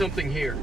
something here.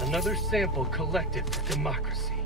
Another sample collected for democracy.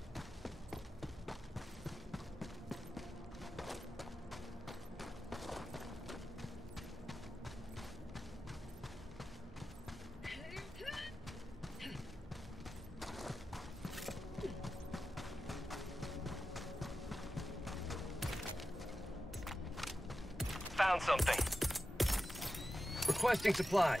Requesting supplies.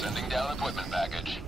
Sending down equipment package.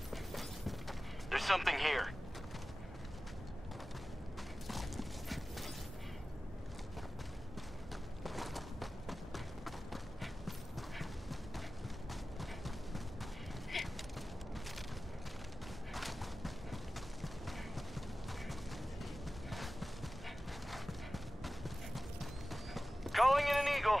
Calling in an eagle.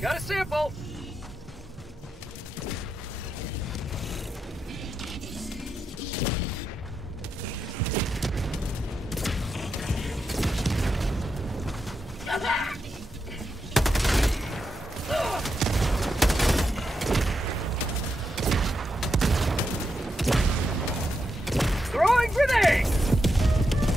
Got a sample.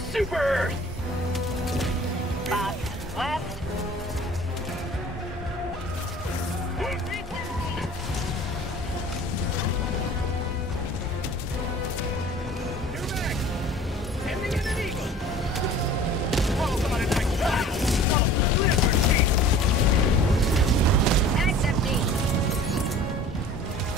Super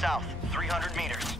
south, 300 meters.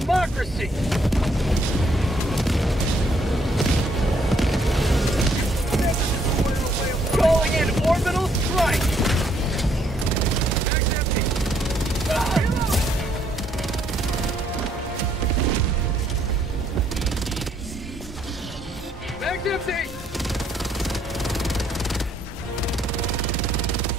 Democracy!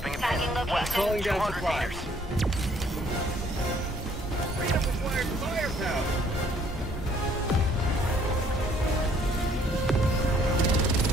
Southwest, Calling down supplies. meters. Freedom requires firepower.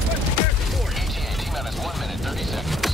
Requesting air support. ETA T minus 1 minute 30 seconds.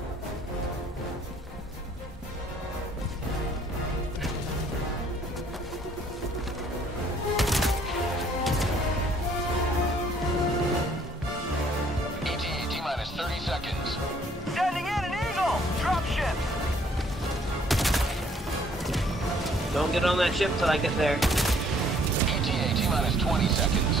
Ship till I get there. ETA T minus 20 seconds.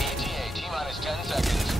ETA T minus 10 seconds.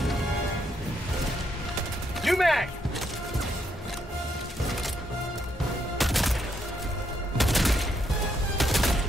New mag.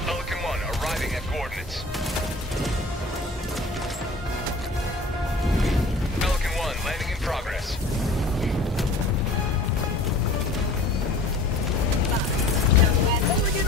Pelican 1 arriving at coordinates.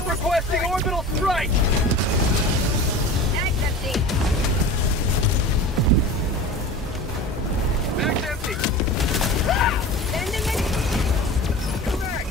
Requesting orbital strike. Mag's empty. Mag's empty. Sending in. New mag.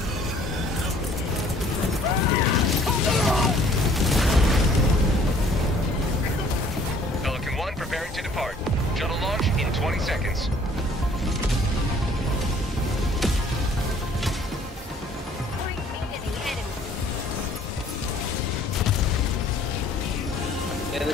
Pelican 1 preparing to depart. Shuttle launch in 20 seconds.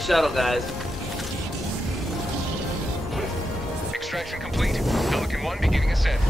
Shuttle, guys. Extraction complete. Pelican 1 beginning ascent.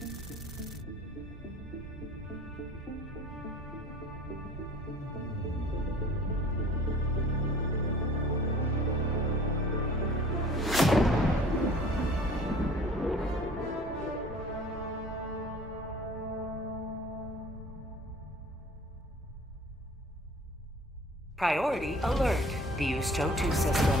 Priority alert. The Ustotu system.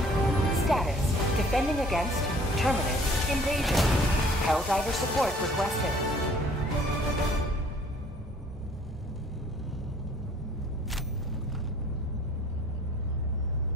Status. Defending against Terminid invasion. Helldiver support requested.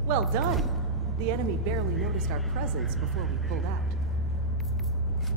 Well done. The enemy barely noticed our presence before we pulled out.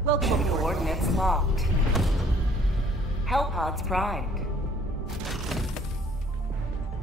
Welcome aboard. Coordinates locked. Hellpods primed.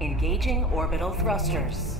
Engaging orbital thrusters.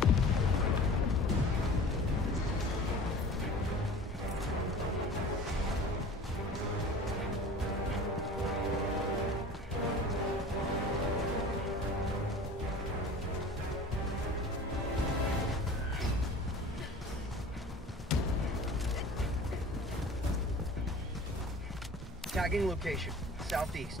Tagging location, southeast.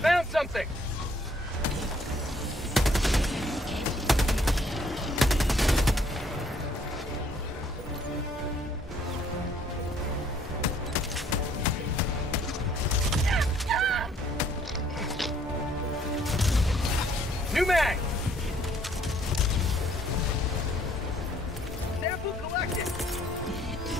Found something!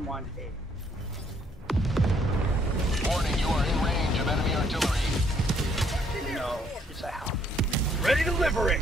118. Warning, you are in range of enemy artillery. No, it's out. Ready delivering!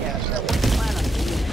Yes, that was plan on doing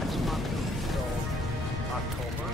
That's not until October.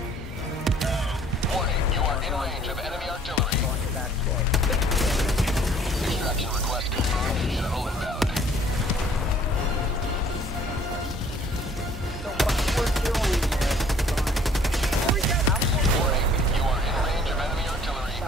Warning, you are in range of enemy artillery. Extraction request confirmed. Shuttle inbound.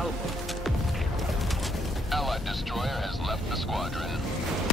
Alpha. Allied destroyer has left the squadron.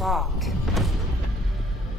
Locked.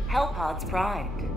Hellpod's primed.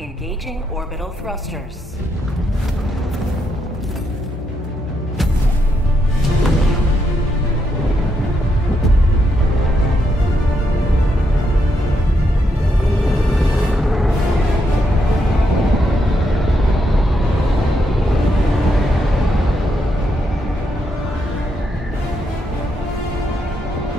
Engaging orbital thrusters.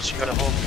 She got a home.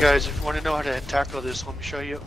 Guys, if you want to know how to tackle this, let me show you.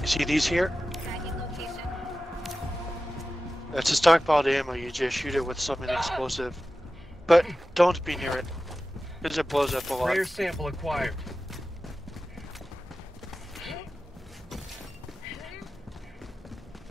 You see these here? That's a stockpiled ammo, you just shoot it with something explosive. But don't be near it, because it blows up a lot. Rare sample acquired.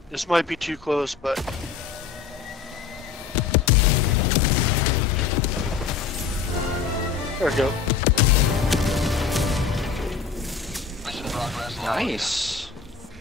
This might be too close, but... There we go. Nice.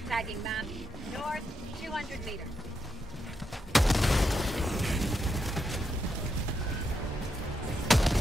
Tagging map. North, 200 meters.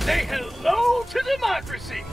Say hello to democracy!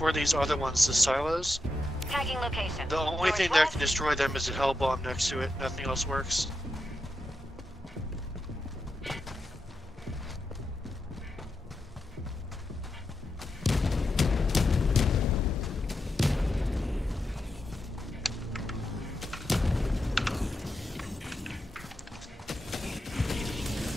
For these other ones, the silos, Tagging location. the only thing that can destroy them is a hell bomb next to it. Nothing else works.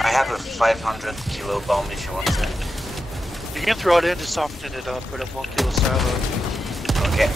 I have a 500 kilo bomb if you want it. You can throw it in uh, uh, to soften it up, but it won't kill a silo. Okay.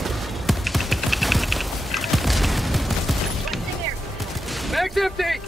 Requesting air support. Mag's empty!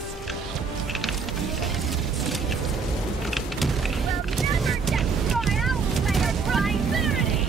Will never destroy our layer proximity!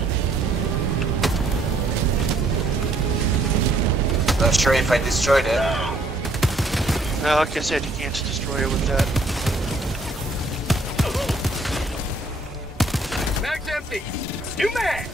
Not sure if I destroyed it. No, like I said, you can't destroy it with that. Empty! New mag!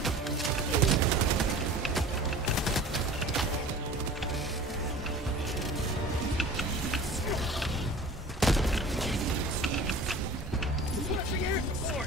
Requesting air support!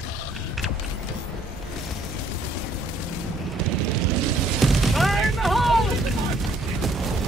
Fire in the hole!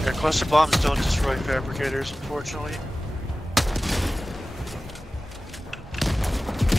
Yeah, cluster bombs don't destroy fabricators, unfortunately.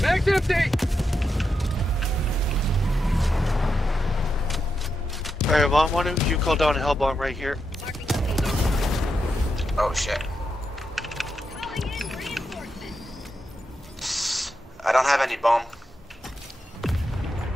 Mag's empty! Alright, Mom, why don't you call down a hell bomb right here? Oh shit. Calling in reinforcements. I don't have any bomb.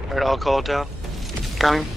Alright, I'll call it down. Coming.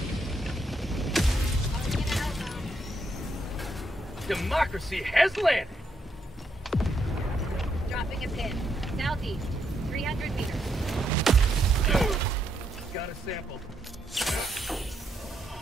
Calling in outbound. Democracy has landed! Dropping a pin. Southeast, 300 meters. Got a sample.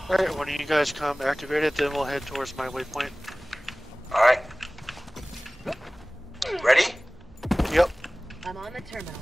Alright, when you guys come activate it, then we'll head towards my waypoint. Alright. Ready? Yep. I'm on the terminal.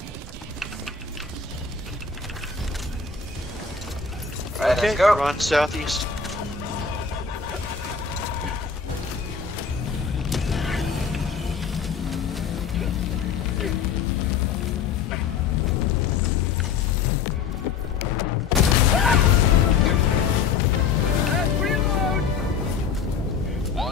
Alright, okay, let's go. run southeast.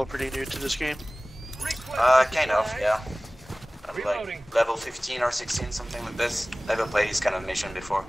All pretty new to this game? Uh, kind of, yeah. I'm like level 15 or 16, something like this. Never played this kind of mission before.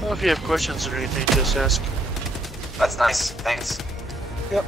Well, if you have questions or anything, just ask. That's nice, thanks. Yep.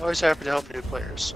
Always happy to help new players.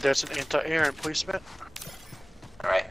Alright, that's an anti-air emplacement, Alright.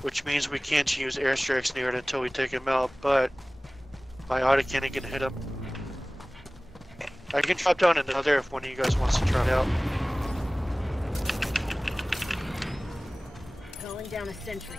which means we can't use airstrikes near it until we take him out, but my autocannon can hit him. I can drop down another if one of you guys wants to try it out. Calling down a sentry.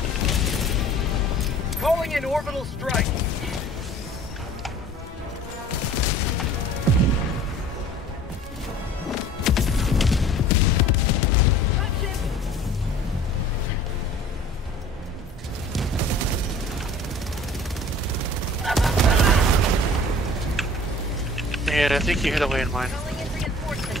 And I think you hit a landmine. Calling in reinforcements.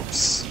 Oops.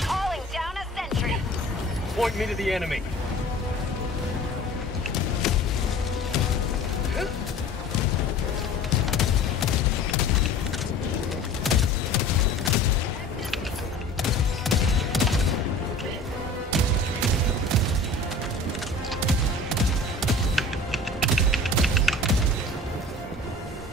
Calling down a sentry. Point me to the enemy.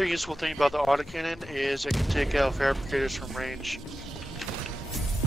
Another useful thing about the autocannon is it can take out fabricators from range.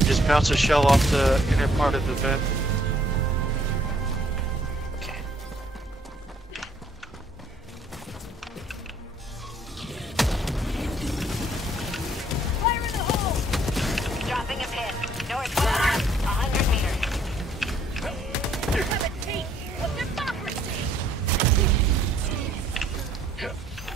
Just bounce a shell off the inner part of the vent.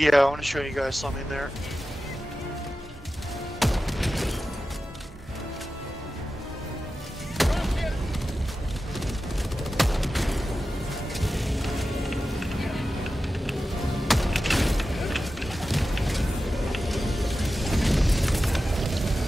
Yeah, I want to show you guys something there.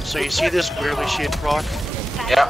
So you see this weirdly shaped rock? Yeah.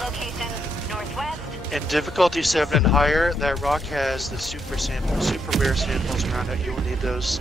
Northwest. In difficulty 7 and higher, that rock has the super sample, super rare samples around it. You will need those.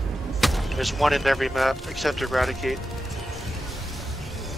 There's one in every map except Eradicate.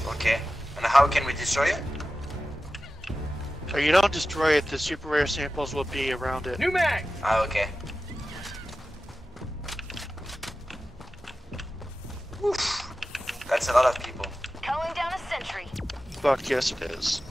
Okay. And how can we destroy it? Or you don't destroy it, the super rare samples will be around it. New mag! Ah, okay. Oof. That's a lot of people. Calling down a sentry. Fuck yes it is.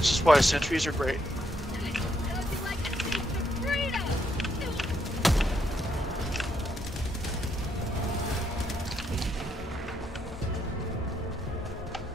This is why sentries are great.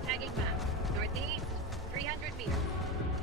Tagging map. Northeast, 300 meters.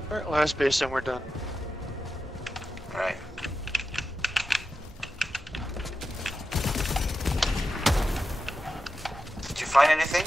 Alright, last base and we're done. Right. Did you find anything?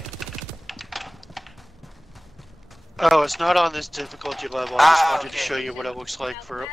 Oh, it's not on this difficulty level. I Ah, just wanted to show you what it looks like for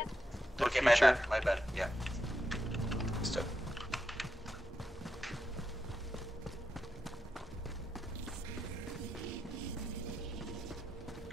the Okay, my future. bad, my bad, yeah. Stop.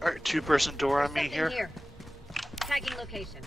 Alright, two person door on me here. here. Tagging location.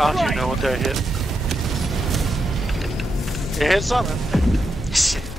Orbital How do you strike! know what that hit? It hit something. Have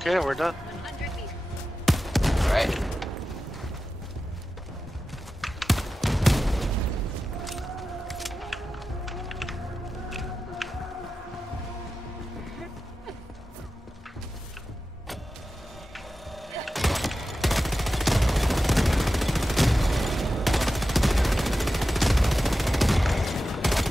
Okay, we're done.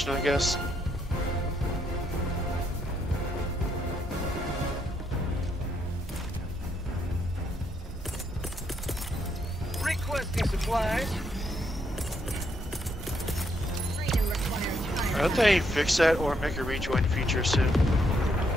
He lost connection, I guess. Requesting supplies. I hope they fix that or make a rejoin feature soon.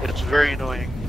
It's very annoying.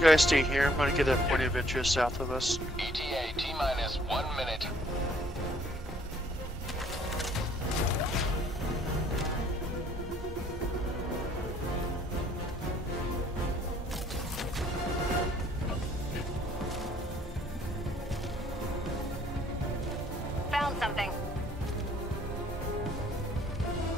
Guys stay here. I'm gonna get that point of interest south of us. ETA T minus one minute.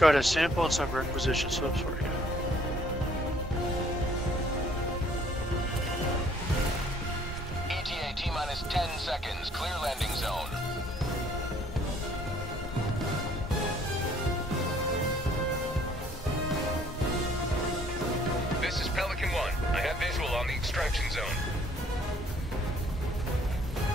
Got a sample and some requisition slips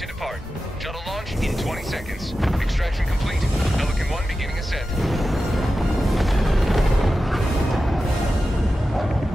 to depart. Shuttle launch in 20 seconds. Extraction complete. Pelican 1 beginning ascent.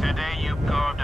Today you carved